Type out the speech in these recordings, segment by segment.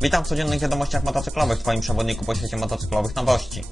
Witam w codziennych wiadomościach motocyklowych, Twoim przewodniku po świecie motocyklowych nowości.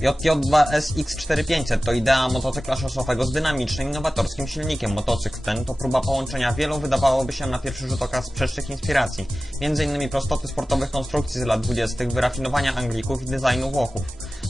JJ2SX4500 to idea motocykla szosowego z dynamicznym, nowatorskim silnikiem. Motocykl ten to próba połączenia wielu, wydawałoby się na pierwszy rzut oka sprzecznych inspiracji, m.in. prostoty sportowych konstrukcji z lat 20., wyrafinowania Anglików i designu Włochów.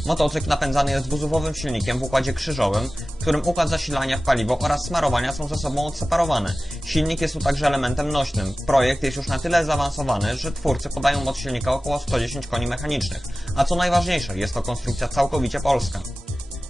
Motocykl napędzany jest dwuzuwowym silnikiem w układzie krzyżowym, w którym układ zasilania w paliwo oraz smarowania są ze sobą odseparowane. Silnik jest tu także elementem nośnym. Projekt jest już na tyle zaawansowany, że twórcy podają moc silnika około 110 koni mechanicznych. A co najważniejsze, jest to konstrukcja całkowicie polska.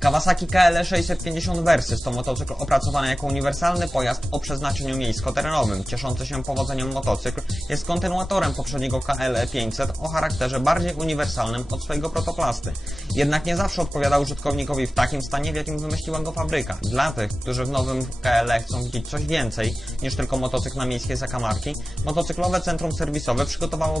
Kawasaki KL 650 Versys to motocykl opracowany jako uniwersalny pojazd o przeznaczeniu miejsko-terenowym. Cieszący się powodzeniem motocykl jest kontynuatorem poprzedniego KL 500 o charakterze bardziej uniwersalnym od swojego protoplasty. Jednak nie zawsze odpowiada użytkownikowi w takim stanie, w jakim wymyśliła go fabryka. Dla tych, którzy w nowym KL chcą widzieć coś więcej niż tylko motocykl na miejskie zakamarki, motocyklowe centrum serwisowe przygotowało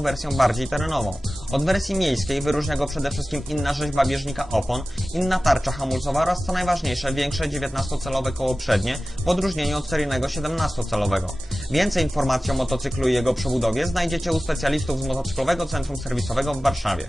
wersję bardziej terenową. Od wersji miejskiej wyróżnia go przede wszystkim inna rzeźba bieżnika opon, inna tarcza hamulcowa oraz co najważniejsze większe 19-celowe koło przednie w odróżnieniu od seryjnego 17-celowego. Więcej informacji o motocyklu i jego przebudowie znajdziecie u specjalistów z motocyklowego centrum serwisowego w Warszawie.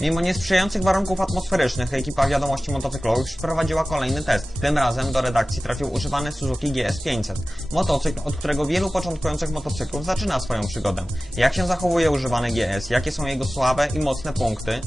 Mimo niesprzyjających warunków atmosferycznych ekipa wiadomości motocyklowych przeprowadziła kolejny test. Tym razem do redakcji trafił używany Suzuki GS500. Motocykl, od którego wielu początkujących motocyklów zaczyna swoją przygodę. Jak się zachowuje używany GS, jakie są jego słabe i mocne punkty,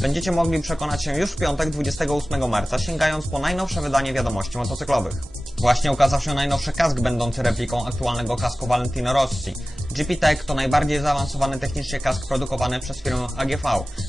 będziecie mogli przekonać się już w piątek 28 marca, sięgając po najnowsze wydanie wiadomości motocyklowych. Właśnie ukazał się najnowszy kask będący repliką aktualnego kasku Valentino Rossi. GP Tech to najbardziej zaawansowany technicznie kask produkowany przez firmę AGV.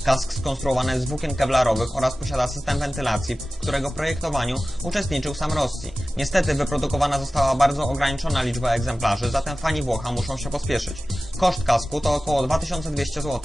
Kask skonstruowany z włókien kevlarowych oraz posiada system wentylacji, w którego projektowaniu uczestniczył sam Rossi. Niestety wyprodukowana została bardzo ograniczona liczba egzemplarzy, zatem fani Włocha muszą się pospieszyć. Koszt kasku to około 2200 zł.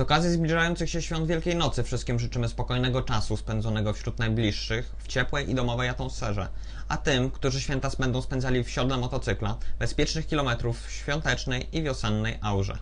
Z okazji zbliżających się świąt Wielkiej Nocy wszystkim życzymy spokojnego czasu spędzonego wśród najbliższych, w ciepłej i domowej atmosferze. A tym, którzy święta będą spędzali w siodle motocykla, bezpiecznych kilometrów w świątecznej i wiosennej aurze.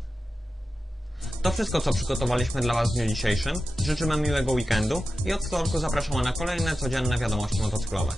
To wszystko, co przygotowaliśmy dla Was w dniu dzisiejszym. Życzymy miłego weekendu i od wtorku zapraszamy na kolejne codzienne wiadomości motocyklowe.